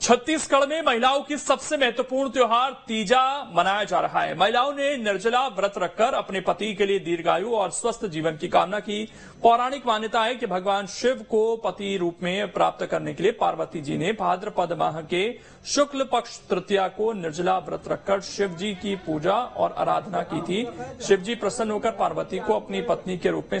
छत्तीसगढ़ में महिलाओं की सबसे महत्वपूर्ण त्योहार तीजा मनाया जा रहा है। महिलाओं ने निर्जला व्रत रखकर अपने पति के लिए दीर्घायु और स्वस्थ जीवन की कामना की। पौराणिक मान्यता है कि भगवान शिव को पति रूप में प्राप्त करने के लिए पार्वती जी ने भाद्रपद माह के शुक्ल पक्ष तृतीया को निर्जला व्रत रखकर शिव जी की पूजा और आराधना की थी। शिव जी प्रसन्न होकर पार्वती को अपनी पत्नी के रूप में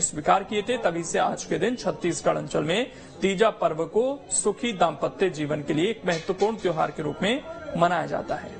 स्वीकार किए थे। तभी से आज के दिन छत्तीसगढ़ अंचल में तीजा पर्व को सुखी दाम्पत्य जीवन के लिए एक महत्वपूर्ण त्योहार के रूप में मनाया जाता है।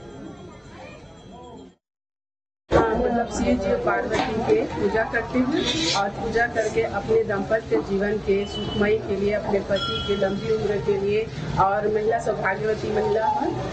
मतलब शिव जी पार्वती के पूजा करते हैं और पूजा करके अपने दाम्पत्य जीवन के सुखमय के लिए, अपने पति के लंबी उम्र के लिए और महिला सौभाग्यवती महिला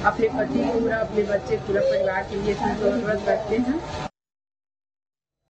अपने पति, उम्र, अपने बच्चे, पूरा परिवार के लिए व्रत रखते हैं।